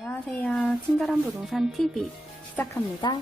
안녕하세요. 친절한 부동산 TV 시작합니다.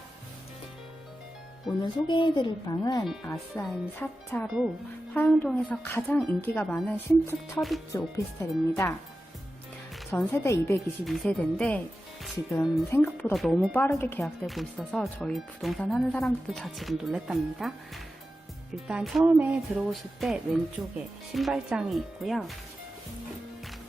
오늘 소개해드릴 방은 아스아임 4차로 화양동에서 가장 인기가 많은 신축 첫 입주 오피스텔입니다. 전 세대 222세대인데 지금 생각보다 너무 빠르게 계약되고 있어서 저희 부동산 하는 사람들도 다 지금 놀랬답니다. 일단 처음에 들어오실 때 왼쪽에 신발장이 있고요.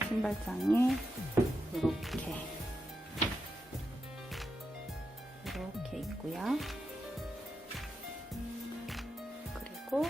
신발장에 이렇게 이렇게 있고요. 그리고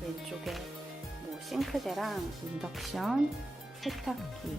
왼쪽에 뭐 싱크대랑 인덕션, 세탁기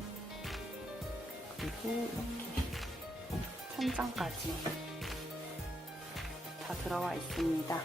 그리고 이렇게 천장까지 다 들어와 있습니다.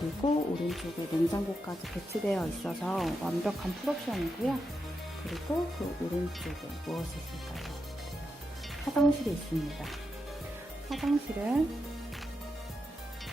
그리고 오른쪽에 냉장고까지 배치되어 있어서 완벽한 풀옵션이고요. 그리고 그 오른쪽에 무엇이 있을까요? 화장실이 있습니다. 화장실은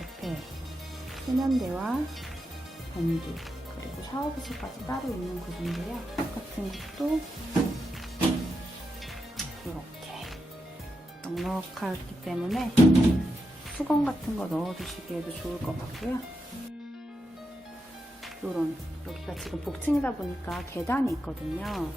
옆에 세면대와 변기 그리고 샤워부실까지 따로 있는 구조인데요. 같은 것도 이렇게 넉넉하기 때문에 수건 같은 거 넣어두시기에도 좋을 것 같고요. 요런 여기가 지금 복층이다 보니까 계단이 있거든요.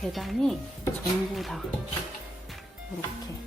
계단이 전부 다 이렇게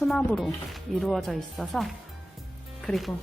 수납으로 이루어져 있어서 그리고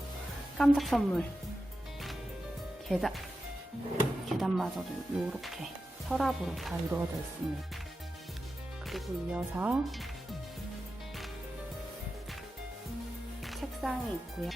깜짝 선물 계단 계단마저도 이렇게 서랍으로 다 이루어져 있습니다. 그리고 이어서 책상이 있고요.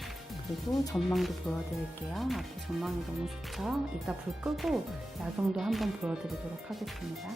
그리고 전망도 보여드릴게요. 앞에 전망이 너무 좋죠? 이따 불 끄고 야경도 한번 보여드리도록 하겠습니다.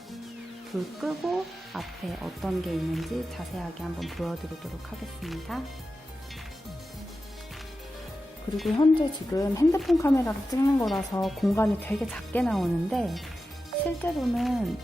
불 끄고 앞에 어떤 게 있는지 자세하게 한번 보여드리도록 하겠습니다. 그리고 현재 지금 핸드폰 카메라로 찍는 거라서 공간이 되게 작게 나오는데 실제로는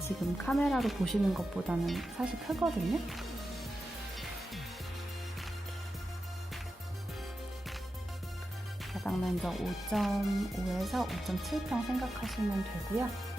지금 카메라로 보시는 것보다는 사실 크거든요. 바닥 면적 5.5에서 5.7평 생각하시면 되고요.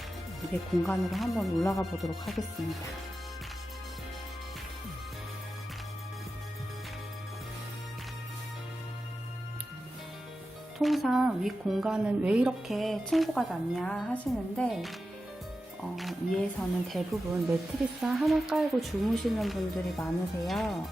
이게 공간으로 한번 올라가 보도록 하겠습니다. 통상 윗 공간은 왜 이렇게 층고가 낮냐 하시는데 어, 위에서는 대부분 매트리스 하나 깔고 주무시는 분들이 많으세요.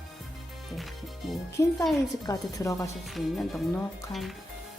네, 뭐, 퀸 사이즈까지 들어가실 수 있는 넉넉한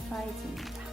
사이즈입니다.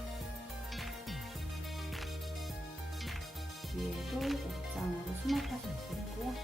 위에도 옷장으로 수납하실 수 있고요.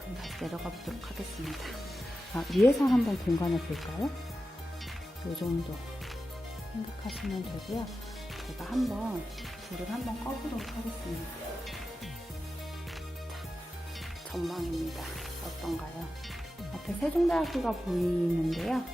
그럼 다시 내려가 보도록 하겠습니다. 아, 위에서 한번 공간을 볼까요? 이 정도 생각하시면 되고요. 제가 한번 불을 한번 꺼보도록 하겠습니다. 자, 전망입니다. 어떤가요? 앞에 세종대학교가 보이는데요.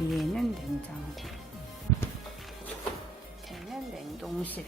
위에는 냉장고. 냉동실.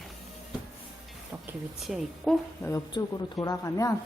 이렇게 위치해 있고 옆쪽으로 돌아가면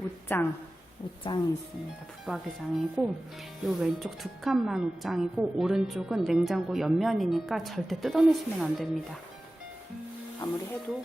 옷장, 옷장이 있습니다. 붙박이장이고 이 왼쪽 두 칸만 옷장이고 오른쪽은 냉장고 옆면이니까 절대 뜯어내시면 안 됩니다. 아무리 해도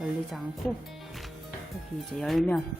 열리지 않고 여기 이제 열면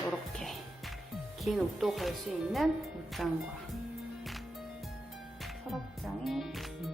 이렇게 긴 옷도 걸 수 있는 옷장과 서랍장이 있습니다.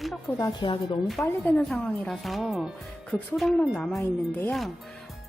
생각보다 계약이 너무 빨리 되는 상황이라서 극소량만 남아 있는데요.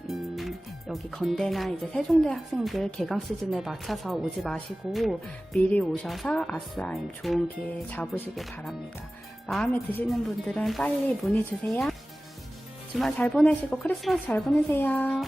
음, 여기 건대나 이제 세종대 학생들 개강 시즌에 맞춰서 오지 마시고 미리 오셔서 아스아임 좋은 기회 잡으시길 바랍니다. 마음에 드시는 분들은 빨리 문의 주세요. 주말 잘 보내시고 크리스마스 잘 보내세요.